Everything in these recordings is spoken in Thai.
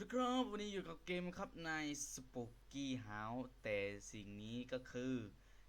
วัสดีครับ วันนี้อยู่กับเกมครับใน Spooky House แต่สิ่งนี้ก็คือ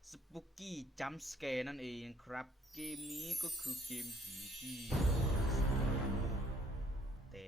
Spooky Jump Scare นั่นเองครับ เกมนี้ก็คือเกมผีที่แต่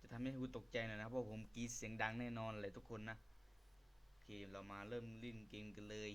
จะทำให้คุณตกใจหน่อยนะเพราะผมกรีดเสียงดังแน่นอนเลยทุกคนนะโอเคเรามาเริ่มเล่นเกมกันเลย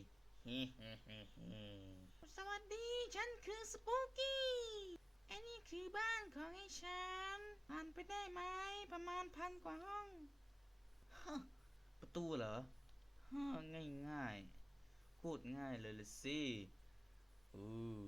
สวัสดีฉันคือสปูกี้ คือบ้านของไอ้ฉันผ่านไปได้ไหมประมาณพันกว่าห้องฮะประตูเหรอฮะง่ายง่ายพูดง่ายเลยละสิอือ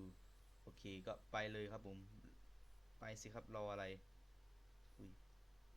โอเคก็ไปเลยครับผม ไปสิครับรออะไรอุ้ย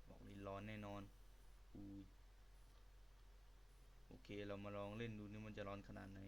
บอกเลยร้อนแน่นอนอุ้ยโอเคเรามาลองเล่นดูนี่มันจะร้อนขนาดไหน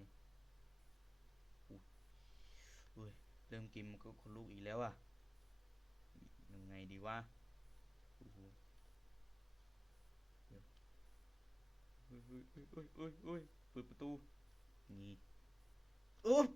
อุ้ยเริ่มเกมมันก็คนลุกอีกแล้วอะ ยังไงดีวะอ้โหเดี๋ยวเฮ้ยเฮ้ยเฮ้ยเฮ้ยเฮ้ยเฮ้ยเปิดประตูนี่อุ๊บ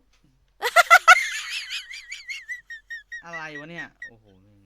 อะไรวะเนี่ย โอ้โหแม่ง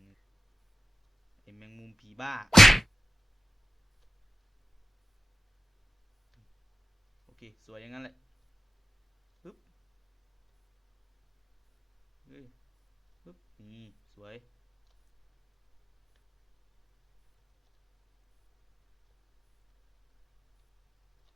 ไอแมงมุมผีบ้า โอเค สวยอย่างนั้นแหละปึ๊บเฮ้ยปึ๊บนี่สวย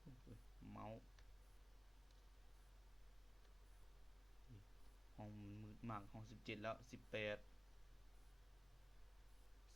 เฮ้ยเมาส์เฮ้ยห้ มากห้องสิบเจ็ดแล้วสิบแปด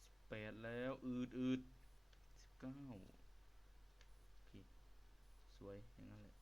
สิบแปดแล้วอืดอืดสิบเก้าสวยอย่างนั้นแหละ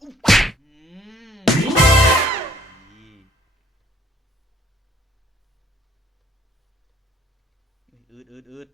อุ๊ยอืมดีเฮ้ยอืดอืดอืด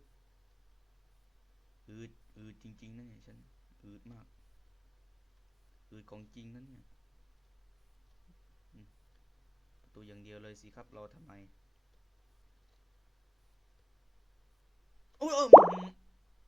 อืดอืดจริงๆนะเนี่ยฉันอืดมากอืดของจริงนั่นเนี่ยอืมูอย่างเดียวเลยสิครับรอทำไมโอ้ย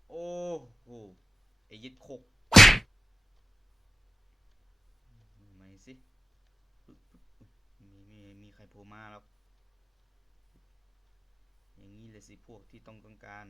โอ้โหไอ้ยึดโคกไหนสิบปึ๊บอุ๊ยมีมีมีใครโผล่มาแล้ว อย่างนี้เลยสิพวกที่ต้องต้องการ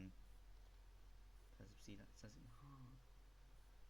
สามสิบสี่สามสิบห้า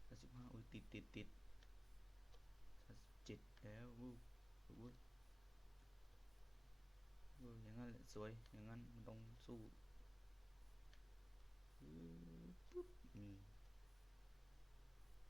สามสิบห้าอุ้ยติดติดติดสามสิบเจ็ดแล้วอู้อู้ อย่างนั้นสวย อย่างนั้นมันต้องสู้ปุ๊บนี่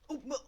อุ๊บเมื่อ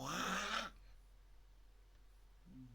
ว้าอืม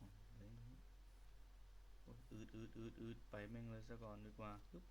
อ๋อเฮ้ยโอ้ยอืดอืดอืดอืดไปแม่งเลยซะก่อนดีกว่าปึ๊บ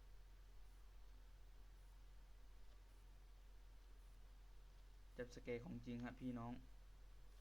จับสเกลของจริงฮะพี่น้อง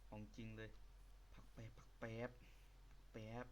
ของจริงเลย แป๊บพักแป๊บพักแป๊บ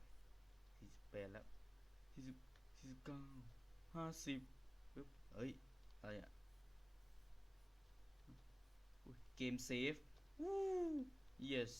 สี่สิบแปดแล้วสี่สิบสี่สิบเก้าห้าสิบปึ๊บเอ้ย อะไรอะอุ๊ยเกมเซฟวู้ yes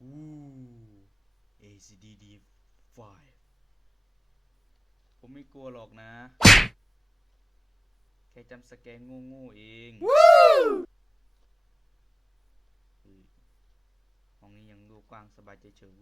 วู้ ACDD 5ผมไม่กลัวหรอกนะ แค่จำสแกนโง่ๆเองเฮ้ย ห้องนี้ยังดูกว้างสบายใจเฉย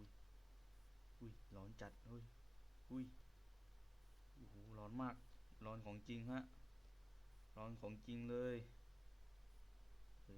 อุ้ยร้อนจัดเฮ้ยอุ้ยโอ้โหร้อนมากร้อนของจริงฮะร้อนของจริงเลย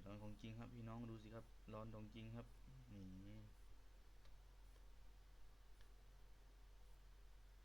ร้อนของจริงครับพี่น้องดูสิครับ ร้อนของจริงครับนี่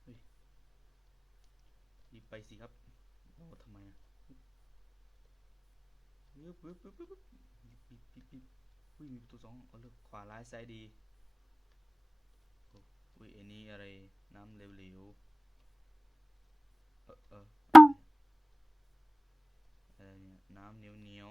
เฮ้ยรีบไปสิครับรอทำไมอะปึ๊บปึ๊บปึ๊บปึ๊บปึ๊บปิ๊บปิ๊บปิ๊บ อุ้ยมีประตูสองเอาเลือกขวาร้ายซ้ายดีอ้อุ้ยอันนี้อะไรน้ำเหลวๆเออเอออะไรเนี่ยน้ำเหนียวเหนียว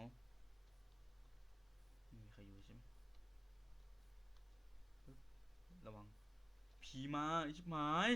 มีใครอยู่ใช่ไหมระวังผีมาไอ้ชิบหาย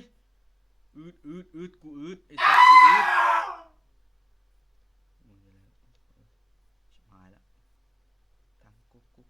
อืดอืดอืดกูอืดไอ้สัตว์กูอืดมึงอะไรเออชิบหายละทางกุ๊กกุ๊ก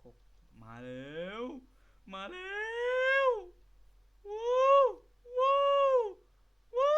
ไอ้ยึดคกมาแล้ว มาแล้ววู้วู้วู้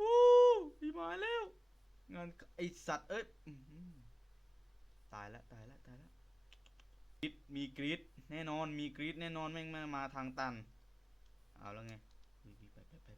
วู้พี่มาแล้วงานไอสัตว์เอ้ยตายล้วตายล้วตายล้วปิดมีกรีดแน่นอนมีกรีดแน่นอนแม่งมามาทางตันเอาแล้วไงรีบไปไปไป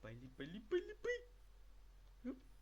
ไปรีบไปรีบไปรีบไปรีบไป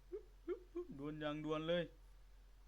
ด่วนอย่างด่วนเลย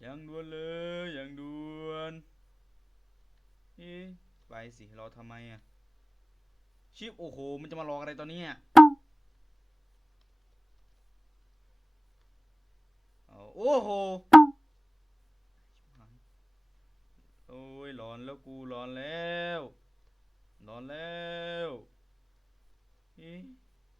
อย่างด่วนเลยอย่างด่วนเอ๊ะไปสิรอทำไมอะชิปโอ้โห มันจะมารออะไรตอนนี้อะโอ้โหโอ้ยร้อนแล้วกูร้อนแล้วร้อนแล้วเอ๊ะ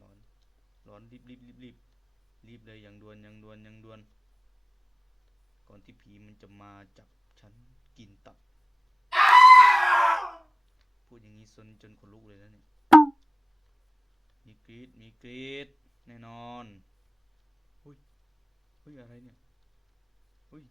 ร้อนร้อนรีบรีบรีบรีบรีบเลยอย่างด่วนอย่างด่วนอย่างด่วน ก่อนที่ผีมันจะมาจับฉันกินตับ พูดอย่างนี้ซนจนขนลุกเลยนะเนี่ย มีกรีดมีกรีดแน่นอนอุ้ยอุ้ยอะไรเนี่ยอุ้ย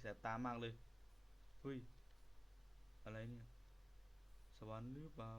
แสบตามากเลยเฮ้ย อะไรเนี่ย สวรรค์หรือเปล่า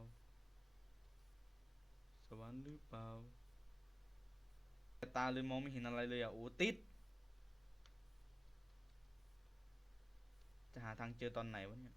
สวรรค์หรือเปล่าแต่ตาเลยมองไม่เห็นอะไรเลยอะ โอ้ติด จะหา ทางเจอตอนไหนวะเนี่ย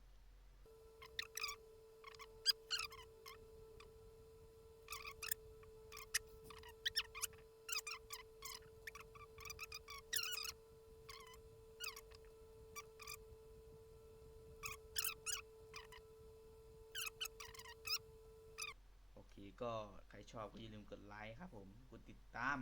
โอเคก็ใครชอบก็อย่าลืมกดไลค์ครับผมกดติดตาม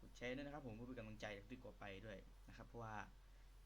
กดแชร์ด้วยนะครับผมเพื่อเป็นกำลังใจที่กดไปด้วยนะครับเพราะว่า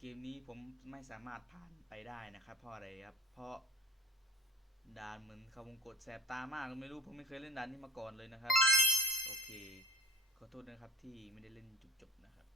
เกมนี้ผมไม่สามารถผ่านไปได้นะครับ เพราะอะไรครับ เพราะด่านเหมือนเขาวงกดแสบตามากไม่รู้ผมไม่เคยเล่นด่านนี้มาก่อนเลยนะครับ โอเค ขอโทษนะครับที่ไม่ได้เล่นจุดจบนะครับ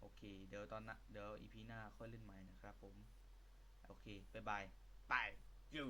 โอเค เดี๋ยวตอนหนะเดี๋ยวอีพีหน้าค่อยเล่นใหม่นะครับผม โอเค บ๊ายบาย ไปยู